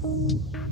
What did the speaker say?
Música